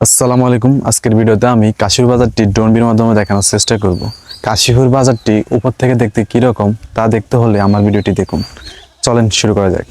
আসসালামু আলাইকুম। আজকের ভিডিওতে আমি কাশির বাজারটি ড্রোনবির মাধ্যমে দেখানোর চেষ্টা করব। কাশিপুর বাজারটি উপর থেকে দেখতে কীরকম তা দেখতে হলে আমার ভিডিওটি দেখুন। চলেন শুরু করা যাক।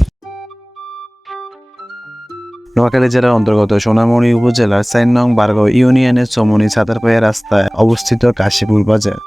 নোয়াখালী জেলার অন্তর্গত সোনামণি উপজেলার চার নং বারগাঁও ইউনিয়নের চমনি ছাতারপায়া রাস্তায় অবস্থিত কাশীপুর বাজার।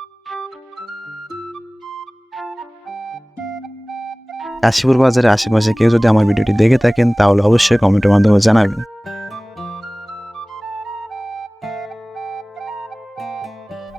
কাশীপুর বাজারের আশেপাশে কেউ যদি আমার ভিডিওটি দেখে থাকেন, তাহলে অবশ্যই কমেন্টের মাধ্যমে জানাবেন।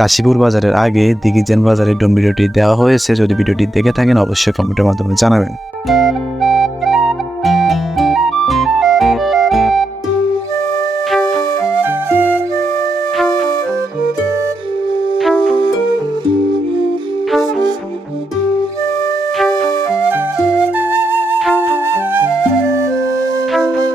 কাশীপুর বাজারের আগে দিঘিজেন বাজারে ডোম ভিডিওটি দেওয়া হয়েছে। যদি ভিডিওটি দেখে থাকেন, অবশ্যই কমেন্টের মাধ্যমে জানাবেন।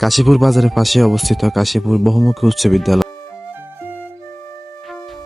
কাশীপুর বাজারের পাশে অবস্থিত কাশীপুর বহুমুখী উচ্চ বিদ্যালয়।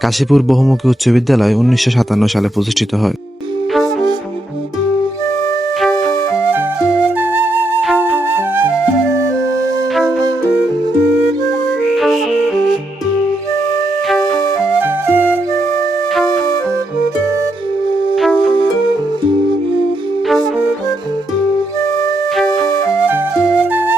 কাশীপুর বহুমুখী উচ্চ বিদ্যালয় উনিশশো সাতান্ন সালে প্রতিষ্ঠিত হয়।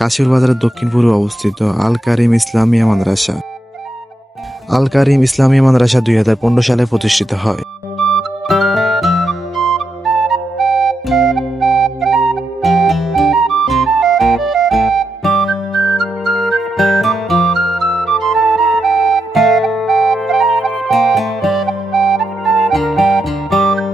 কাশীপুর বাজারের দক্ষিণ পূর্বে অবস্থিত আল কারিম ইসলামিয়া মাদ্রাসা। আল কারিম ইসলামিয়া মাদ্রাসা দুই হাজার পনেরো সালে প্রতিষ্ঠিত হয়।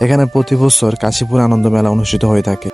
এখানে প্রতি বছর কাশীপুর আনন্দ মেলা অনুষ্ঠিত হয়ে থাকে।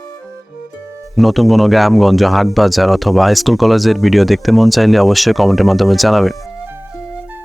নতুন কোনো গ্রামগঞ্জ হাট বাজার অথবা স্কুল, কলেজের ভিডিও দেখতে মন চাইলে অবশ্যই কমেন্টের মাধ্যমে জানাবেন।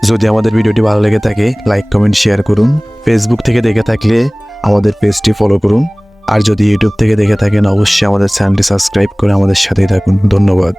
যদি আমাদের ভিডিওটি ভালো লেগে থাকে, লাইক, কমেন্ট, শেয়ার করুন। ফেসবুক থেকে দেখে থাকলে আমাদের পেজটি ফলো করুন। আর যদি ইউটিউব থেকে দেখে থাকেন, অবশ্যই আমাদের চ্যানেলটি সাবস্ক্রাইব করে আমাদের সাথেই থাকুন। ধন্যবাদ।